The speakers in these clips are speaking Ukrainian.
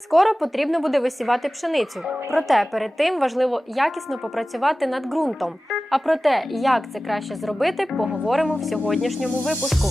Скоро потрібно буде висівати пшеницю. Проте перед тим важливо якісно попрацювати над ґрунтом. А про те, як це краще зробити, поговоримо в сьогоднішньому випуску.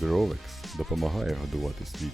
Гровекс допомагає годувати світ.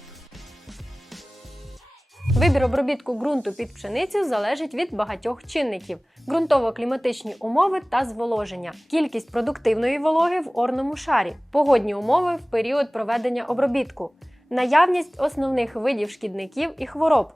Вибір обробітку ґрунту під пшеницю залежить від багатьох чинників: ґрунтово-кліматичні умови та зволоження, кількість продуктивної вологи в орному шарі, погодні умови в період проведення обробітку, наявність основних видів шкідників і хвороб,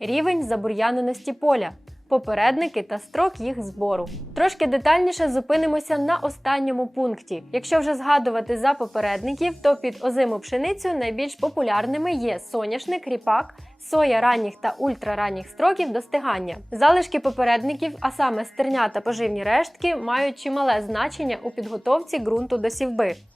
рівень забур'яненості поля. Попередники та строк їх збору. Трошки детальніше зупинимося на останньому пункті. Якщо вже згадувати за попередників, то під озиму пшеницю найбільш популярними є соняшник, ріпак, соя ранніх та ультраранніх строків достигання. Залишки попередників, а саме стерня та поживні рештки, мають чимале значення у підготовці ґрунту до сівби.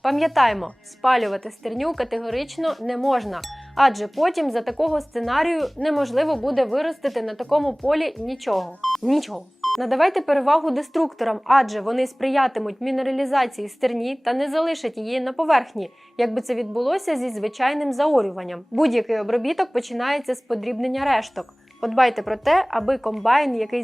Пам'ятаймо, спалювати стерню категорично не можна. Адже потім за такого сценарію неможливо буде виростити на такому полі нічого. Нічого. Надавайте перевагу деструкторам, адже вони сприятимуть мінералізації стерні та не залишать її на поверхні, якби це відбулося зі звичайним заорюванням. Будь-який обробіток починається з подрібнення решток. Подбайте про те, аби комбайн, який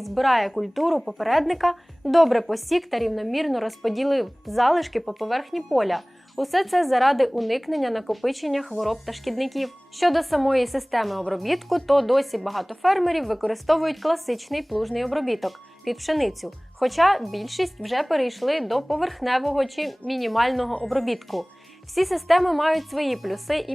збирає культуру попередника, добре посік та рівномірно розподілив залишки по поверхні поля. Усе це заради уникнення накопичення хвороб та шкідників. Щодо самої системи обробітку, то досі багато фермерів використовують класичний плужний обробіток під пшеницю, хоча більшість вже перейшли до поверхневого чи мінімального обробітку. Всі системи мають свої плюси і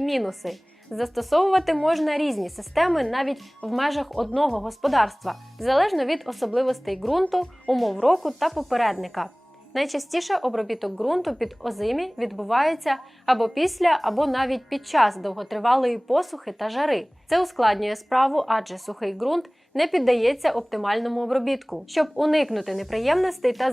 мінуси. Застосовувати можна різні системи навіть в межах одного господарства, залежно від особливостей ґрунту, умов року та попередника. Найчастіше обробіток ґрунту під озимі відбувається або після, або навіть під час довготривалої посухи та жари. Це ускладнює справу, адже сухий ґрунт не піддається оптимальному обробітку. Щоб уникнути неприємностей та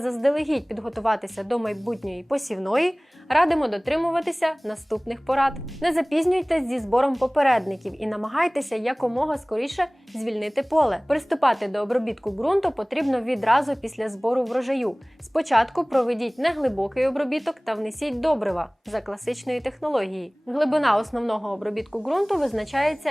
заздалегідь підготуватися до майбутньої посівної, радимо дотримуватися наступних порад. Не запізнюйтесь зі збором попередників і намагайтеся якомога скоріше звільнити поле. Приступати до обробітку ґрунту потрібно відразу після збору врожаю. Спочатку проведіть неглибокий обробіток та внесіть добрива за класичної технології. Глибина основного обробітку ґрунту визначається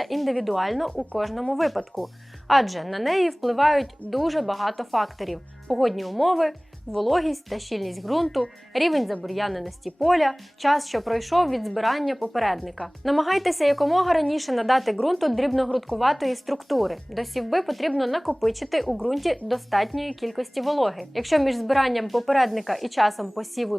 індивідуально у кожному випадку, адже на неї впливають дуже багато факторів: погодні умови. Вологість та щільність ґрунту, рівень забур'яненості поля, час, що пройшов від збирання попередника. Намагайтеся якомога раніше надати ґрунту дрібногрудкуватої структури. До сівби потрібно накопичити у ґрунті достатньої кількості вологи. Якщо між збиранням попередника і часом посіву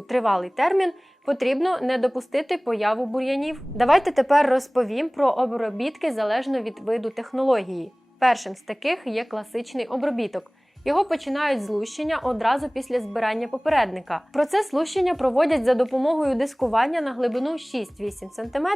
тривалий термін, потрібно не допустити появу бур'янів. Давайте тепер розповім про обробітки залежно від виду технології. Першим з таких є класичний обробіток. Його починають з лущення одразу після збирання попередника. Процес лущення проводять за допомогою дискування на глибину 6-8 см,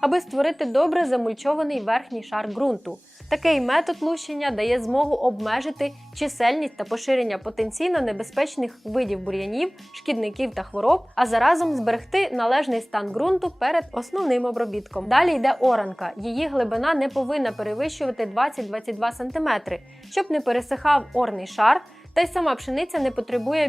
аби створити добре замульчований верхній шар ґрунту. Такий метод лущення дає змогу обмежити чисельність та поширення потенційно небезпечних видів бур'янів, шкідників та хвороб, а заразом зберегти належний стан ґрунту перед основним обробітком. Далі йде оранка. Її глибина не повинна перевищувати 20-22 см, щоб не пересихав орний шар. Та й сама пшениця не потребує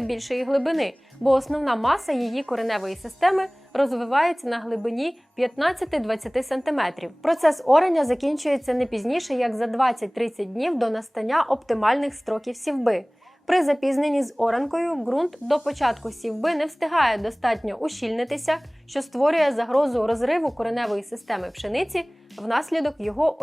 більшої глибини, бо основна маса її кореневої системи розвивається на глибині 15-20 см. Процес орення закінчується не пізніше, як за 20-30 днів до настання оптимальних строків сівби. При запізненні з оранкою ґрунт до початку сівби не встигає достатньо ущільнитися, що створює загрозу розриву кореневої системи пшениці внаслідок його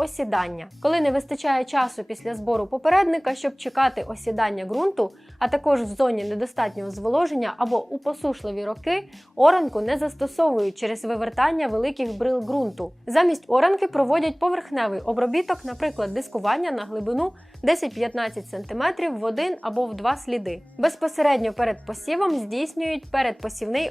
осідання. Коли не вистачає часу після збору попередника, щоб чекати осідання ґрунту, а також в зоні недостатнього зволоження або у посушливі роки, оранку не застосовують через вивертання великих брил ґрунту. Замість оранки проводять поверхневий обробіток, наприклад, дискування на глибину 10-15 см в один або в два сліди. Безпосередньо перед посівом здійснюють передпосівний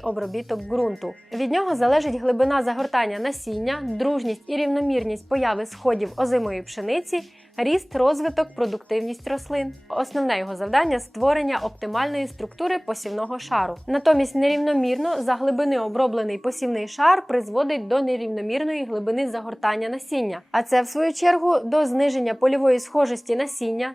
обробіток ґрунту. Від нього залежить глибина загортання насіння, дружність і рівномірність появи сходів озимої пшениці. Ріст, розвиток, продуктивність рослин. Основне його завдання створення оптимальної структури посівного шару. Натомість нерівномірно заглибини оброблений посівний шар призводить до нерівномірної глибини загортання насіння. А це, в свою чергу, до зниження польової схожості насіння,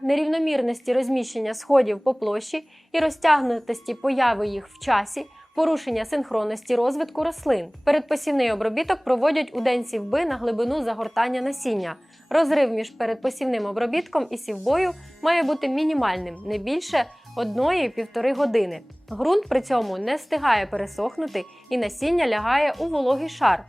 нерівномірності розміщення сходів по площі і розтягнутості появи їх в часі. Порушення синхронності розвитку рослин. Передпосівний обробіток проводять у день сівби на глибину загортання насіння. Розрив між передпосівним обробітком і сівбою має бути мінімальним, не більше 1-1,5 години. Ґрунт при цьому не встигає пересохнути і насіння лягає у вологий шар.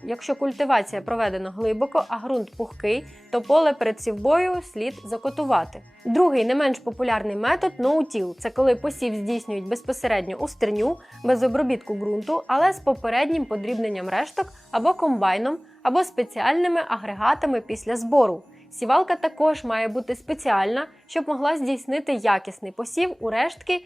Якщо культивація проведена глибоко, а ґрунт пухкий, то поле перед сівбою слід закотувати. Другий не менш популярний метод ноутіл. Це коли посів здійснюють безпосередньо у стерню, без обробітку ґрунту, але з попереднім подрібненням решток або комбайном, або спеціальними агрегатами після збору. Сівалка також має бути спеціальна, щоб могла здійснити якісний посів у рештки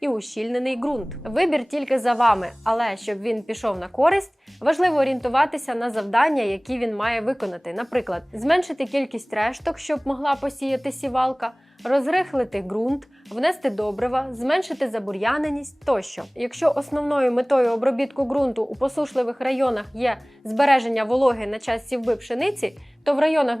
і ущільнений ґрунт. Вибір тільки за вами, але щоб він пішов на користь, важливо орієнтуватися на завдання, які він має виконати. Наприклад, зменшити кількість решток, щоб могла посіяти сівалка, розрихлити ґрунт, внести добрива, зменшити забур'яненість тощо. Якщо основною метою обробітку ґрунту у посушливих районах є збереження вологи на час сівби пшениці, то в районах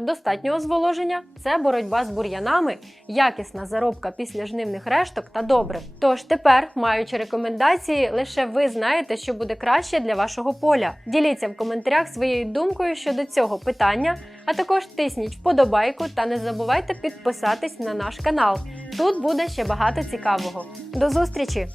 достатнього зволоження це боротьба з бур'янами, якісна заробка після жнивних решток та добрив. Тож тепер, маючи рекомендації, лише ви знаєте, що буде краще для вашого поля. Діліться в коментарях своєю думкою щодо цього питання, а також тисніть вподобайку та не забувайте підписатись на наш канал. Тут буде ще багато цікавого. До зустрічі!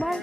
Бай!